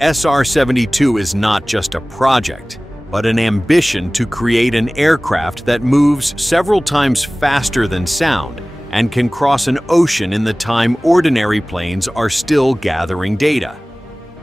SR-72 is not just a project, but an ambition to create an aircraft that moves several times faster than sound and can cross an ocean in the time ordinary planes are still gathering data.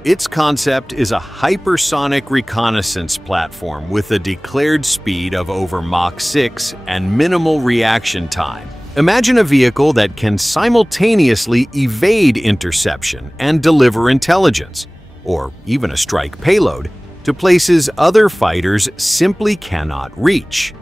Its concept is a hypersonic reconnaissance platform with a declared speed of over Mach 6 and minimal reaction time. Imagine a vehicle that can simultaneously evade interception and deliver intelligence, or even a strike payload, to places other fighters simply cannot reach.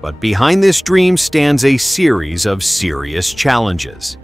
But behind this dream stands a series of serious challenges.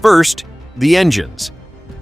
First, the engines.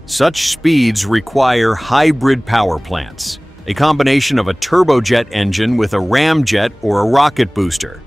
Such speeds require hybrid power plants, a combination of a turbojet engine with a ramjet or a rocket booster.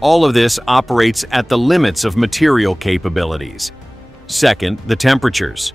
All of this operates at the limits of material capabilities. Second, the temperatures.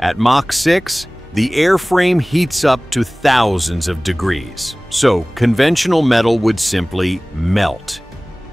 At Mach 6, the airframe heats up to thousands of degrees, so conventional metal would simply melt.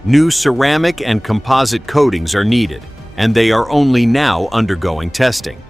New ceramic and composite coatings are needed, and they are only now undergoing testing.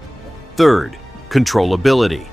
Third, controllability.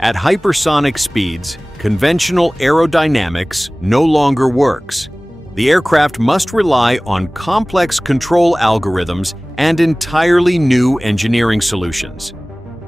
At hypersonic speeds, conventional aerodynamics no longer works. The aircraft must rely on complex control algorithms and entirely new engineering solutions.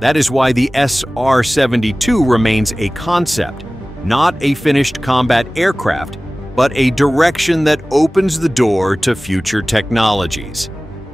That is why the SR-72 remains a concept, not a finished combat aircraft, but a direction that opens the door to future technologies.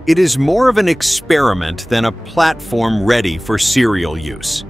It is more of an experiment than a platform ready for serial use.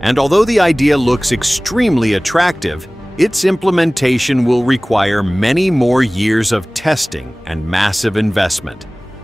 And although the idea looks extremely attractive, its implementation will require many more years of testing and massive investment.